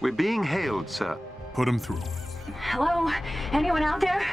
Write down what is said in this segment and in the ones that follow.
We're being hailed, sir. Put him through. Hello? Anyone out there?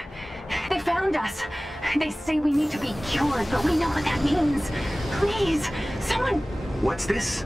They found us. They say we need to be cured, but we know what that means. Please, someone... What's this?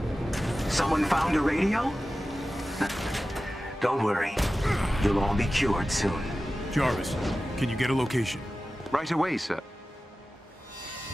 Someone found a radio? Don't worry. You'll all be cured soon. Jarvis, can you get a location? Right away, sir.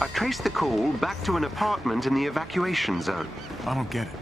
I've traced the call back to an apartment in the evacuation zone. I don't get it.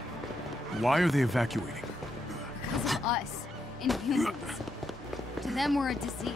Why are they evacuating? Because of us, inhumans. To them, we're a disease.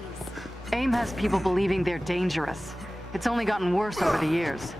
AIM has people believing they're dangerous. It's only gotten worse over the years.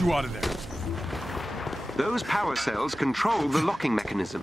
You out of there. Those power cells control the locking mechanism.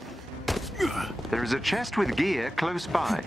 There is a chest with gear close by.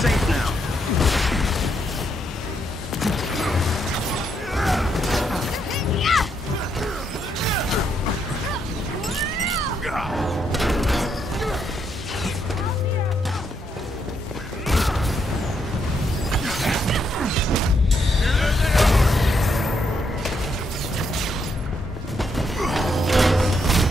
Safe now.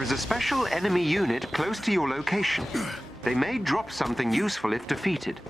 There is a special enemy unit close to your location. They may drop something useful if defeated.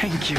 Thank you.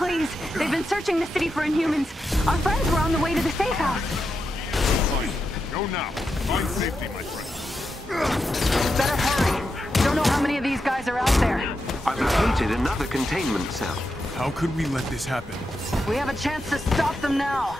Please, they've been searching the city for Inhumans. Our friends were on the way to the safe house. Fine. Go now. Find safety, my friend. Better hurry. Don't know how many of these guys are out there. I've located another containment cell. How could we let this happen? We have a chance to stop them now.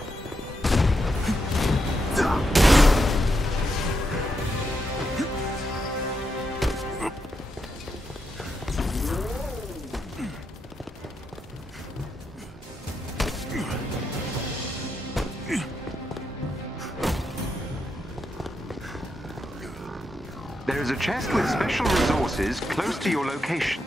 There's a chest with special resources close to your location.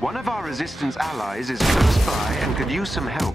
One of our resistance allies is close by and could use some help.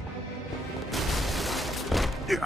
They're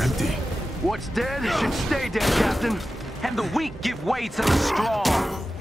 empty. What's dead should stay dead, Captain. And the weak give way to the strong.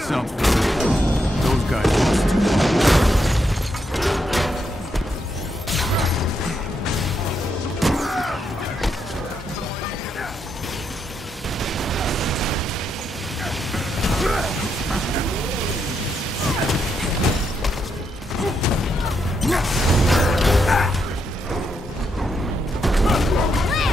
Sounds good. Those guys lost too much.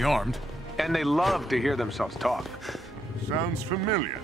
Know heavily armed. And they love to hear themselves talk. Sounds familiar.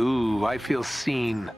Ooh, I feel seen.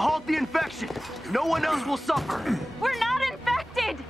Halt the infection. No one else will suffer. We're not infected!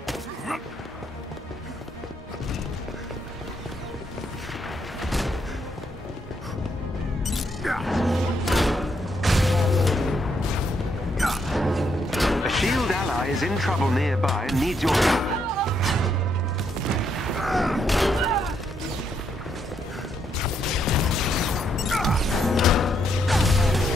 A shield ally is in trouble nearby and needs your help.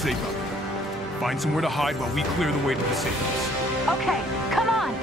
Safe out there. Find somewhere to hide while we clear the way to the safe house. Okay, come on!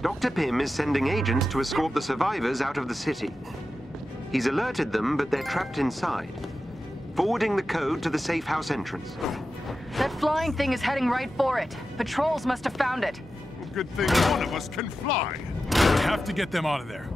Dr. Pym is sending agents to escort the survivors out of the city. He's alerted them, but they're trapped inside. Forwarding the code to the safe house entrance. That flying thing is heading right for it. Patrols must have found it. Good thing one of us can fly. We have to get them out of there.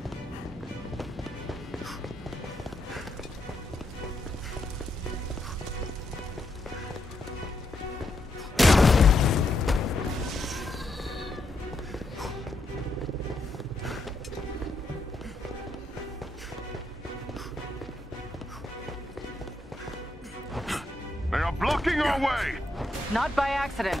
Not by accident.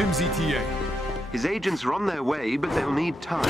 Pym's ETA? His agents are on their way, but they'll need time.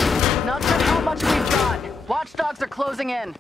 Not sure how much we've got. Watchdogs are closing in.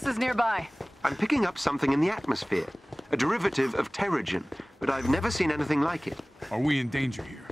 Safe house is nearby. I'm picking up something in the atmosphere, a derivative of Terrigen, but I've never seen anything like it. Are we in danger here?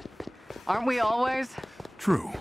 Aren't we always? True.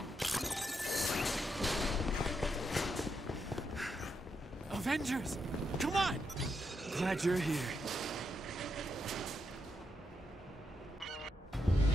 Avengers! Come on! Glad you're here.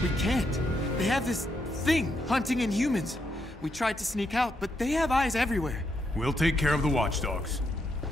We can't. They have this thing hunting Inhumans. We tried to sneak out, but they have eyes everywhere. We'll take care of the watchdogs.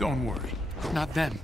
Don't worry. Not them.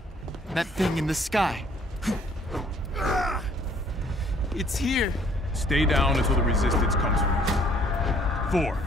That thing in the sky. It's here. Stay down until the resistance comes for us. Four.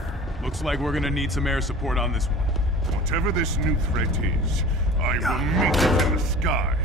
Looks like we're gonna need some air support on this one. Whatever this new threat is, I will meet it in the sky.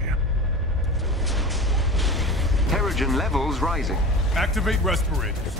Terrigen levels rising. Activate respirators.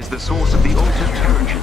Is the source of the altered Terrigen.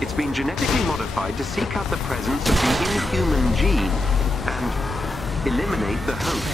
It's been genetically modified to seek out the presence of the inhuman gene and eliminate the host.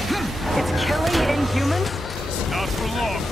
It's killing Inhumans? Not for long.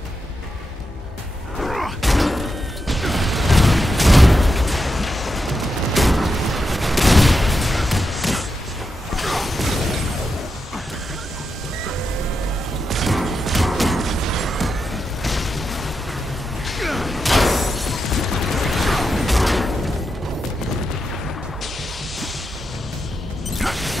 Ha!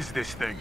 Is this thing?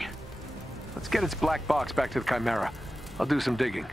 Let's get its black box back to the Chimera. I'll do some digging.